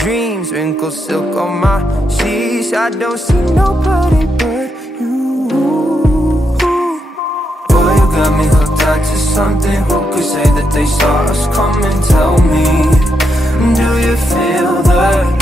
dreams, wrinkled silk on my sheets, I don't see nobody but you. Boy, you got me hooked on to something. Who could say that they saw us coming? Tell me, do you feel the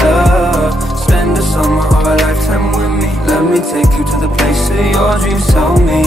love? Spend a summer or a lifetime with me. Let me take you to the place of your dreams. Tell me,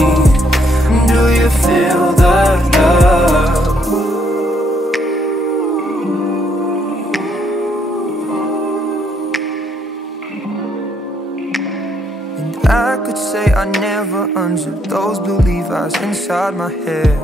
do you feel the say I never unzipped those blue Levi's inside my head.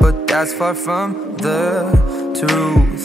But that's far from the truth.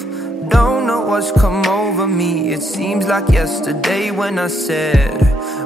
Don't know what's come over me. It seems like yesterday when I said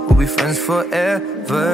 we'll be friends forever.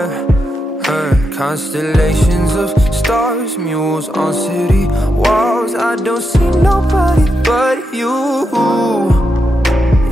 Heard constellations of stars, mules on city walls. I don't see nobody but you.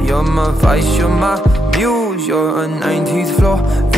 You're my vice, you're my muse, you're a 19th floor.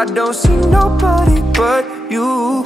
I don't see nobody but you.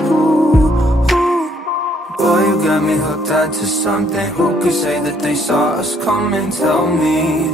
Boy, you got me hooked onto something. Who could say that they saw us coming? Tell me,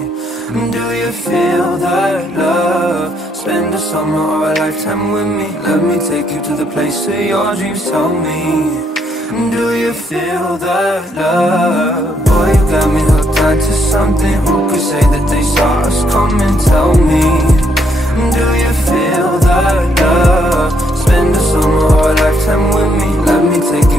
do you feel that love? Spend a summer or a lifetime with me. Let me take you to the place of your dreams. Tell me. Do you feel that love? Boy, you got me hooked onto something Who could say that they saw us coming? Tell me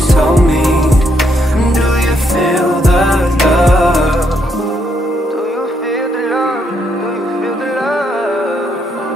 Tell me Do you feel the love? Do you feel the love? Do you feel the love?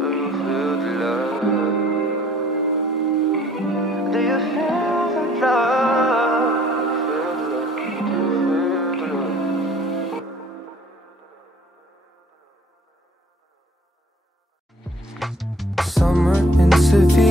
Do you feel the love? Do you feel the love? Summer in Sevilla,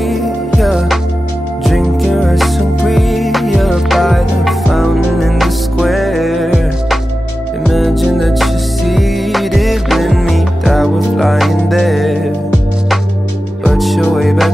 back?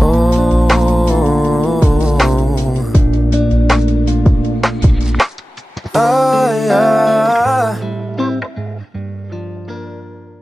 Oh, oh yeah.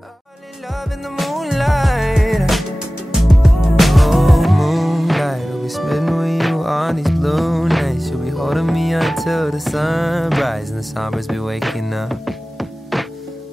All in love in the moonlight. Oh, moonlight. I'll be spending with you on these blue nights. You'll be holding me until the sunrise, and the songbirds be waking up.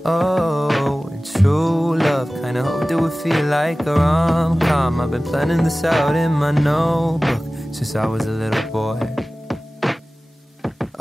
Oh, true love. Kinda hoped it would feel like a rom com. I've been planning this out in my notebook since I was a little boy.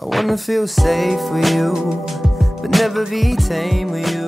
I wanna feel safe with you, but never be tame with you.